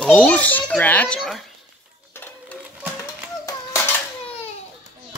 Oh, scratch.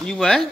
You what?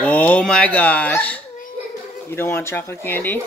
Oh my gosh. You don't want chocolate candy?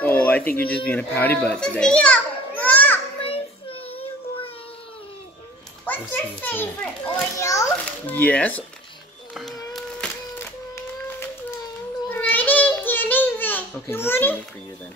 Oh, I think you're just being a pouty butt today. What's your it. favorite Oreo? Yes. I didn't get anything. Okay, no wanna- candy for you then.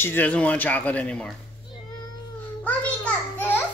She doesn't want chocolate anymore. Mommy got this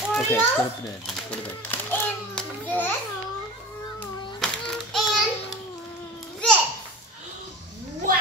Oreo Okay, go to bed. then, Go to and this and this. Wow,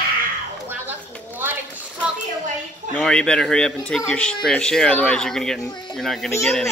wow, that's a lot of chocolate. Nora, you better hurry up and take your fair share, otherwise you're gonna get you're not gonna get any.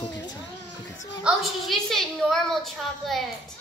Go get some. Go get some. Oh, she's used to normal chocolate.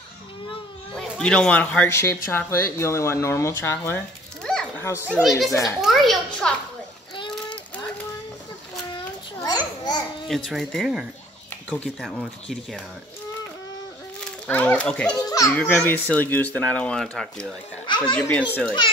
Wait, You don't want heart-shaped chocolate. You only want normal chocolate. How silly this is that? is Oreo chocolate. I want, I want the brown chocolate. What is this? It's right there. Go get that one with the kitty cat on it. Oh, okay. If you're gonna be a silly goose, then I don't want to talk to you like that. Because you're being silly. cat.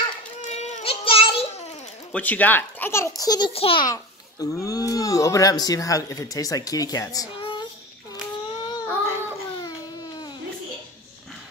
Look, Daddy. What you got? I got a kitty cat. Ooh, open it up and see if how if it tastes like kitty cats. Let me see it.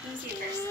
Let me see it first.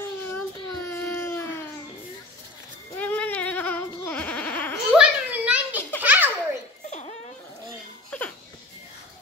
290 calories.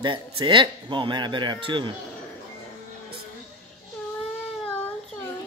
That's it? Oh man, I better have two of them.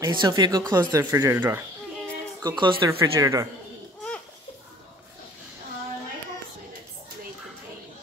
Hey Sophia, go close the refrigerator door. Go close the refrigerator door. Uh, I might have some that's way contained.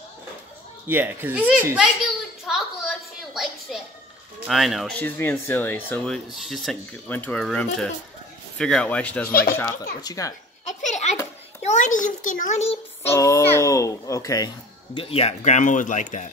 Yeah, because This it's is too. regular chocolate. She likes it. I know she's being silly, so we, she just went to her room to figure out why she doesn't like chocolate. What you got? I put it. I, you already you can only. Oh, okay. G- Yeah, Grandma would like that.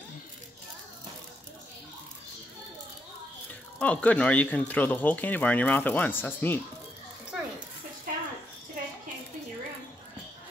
Oh, good, Nora. You can throw the whole candy bar in your mouth at once. That's neat. Fine. Switch talents. Too bad you can't clean your room.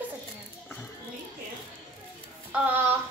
Yes, I can. No, you can't. Uh,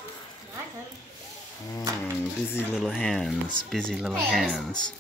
I can. Mm, busy little hands. Busy little hands.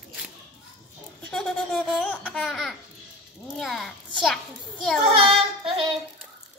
yeah, check.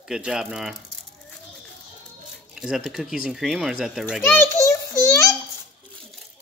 Good job, Nora. Is that the cookies and cream or is that the regular? Daddy, can you see it?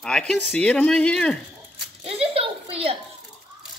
I can see it. I'm right here. This is Sophia.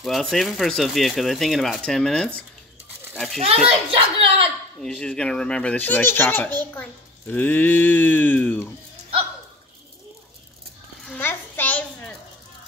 Well, save it for Sophia because I think in about 10 minutes, after she's, I like chocolate. she's going to remember that she Maybe likes chocolate. Ooh. Oh. My favorite.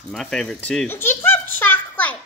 My favorite too. Did you have chocolate?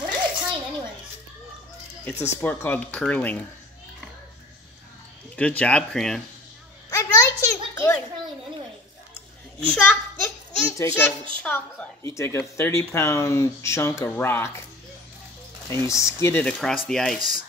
What are they playing anyways? It's a sport called curling. Good job, Krian. I really taste good. curling anyways? You- Choc- this, you take a- chocolate. You take a 30 pound chunk of rock and you skid it across the ice.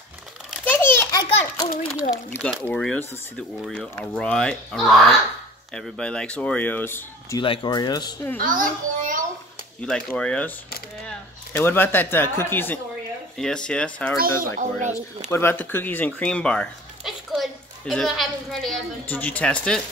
Daddy, I got Oreo. You got Oreos. Let's see the Oreo. All right, all right. Everybody likes Oreos. Do you like Oreos? I like Oreo. You like Oreos? Yeah. Hey, what about that uh, cookies? And- Oreos. yes, yes. Howard I does like already. Oreos. What about the cookies and cream bar? It's good. Is it- I haven't tried it yet, but Did you test it?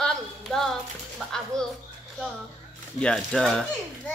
Um, no, but I will. Duh. Yeah, duh. What is this?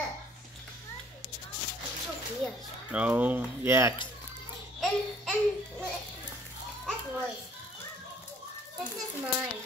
That's Sophia's. Oh, yeah. And, and, that's yours. This is mine.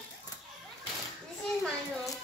This is mine also.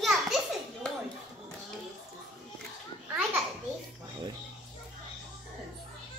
yeah, this is yours. I got this one.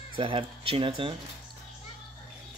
Does that have chew nuts in it?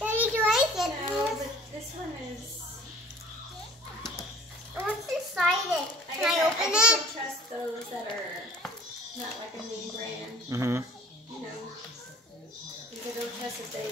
Daddy, do I get No, this? but this one is. What's inside it? I Can guess I I, open I it? just don't trust that are not like a name brand. Mm-hmm. You know. Because I don't trust that they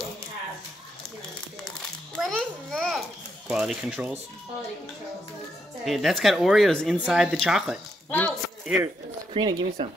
they have you know good What is this? Quality controls. quality controls. It's, Hey, that's got Oreos inside the chocolate. Give Wow. Here, Karina, give me some.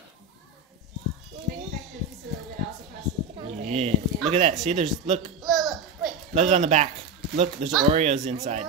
manufactured facility that also processes. Yeah. Look at that. See, there's look. Look, look, wait. Look on the back. Look, there's Oreos inside.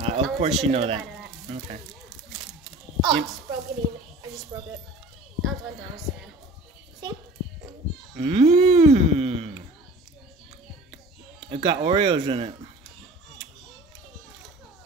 Uh, of course you know that. Okay. Oh. I just broke it. I just broke it. That was, that was sad. See? Mmm. It got Oreos in it.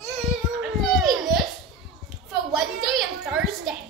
I'm saving this for Wednesday and Thursday.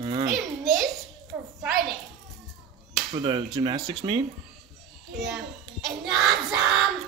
Mm. And this for Friday. For the gymnastics meet? Yeah. And awesome! Um,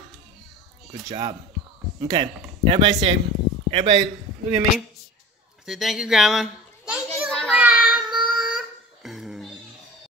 Good job. Okay. Everybody say, everybody look at me. Say thank you, Grandma.